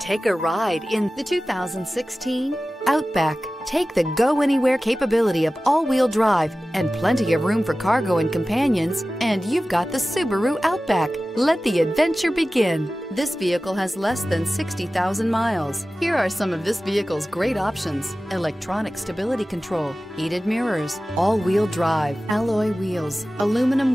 Take a ride in the 2016 Outback. Take the go anywhere capability of all wheel drive and plenty of room for cargo and companions, and you've got the Subaru Outback. Let the adventure begin. This vehicle has less than 60,000 miles. Here are some of this vehicle's great options electronic stability control, heated mirrors, all wheel drive, alloy wheels, aluminum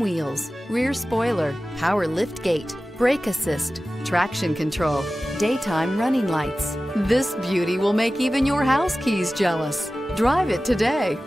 wheels, rear spoiler, power lift gate brake assist, traction control, daytime running lights. This beauty will make even your house keys jealous. Drive it today.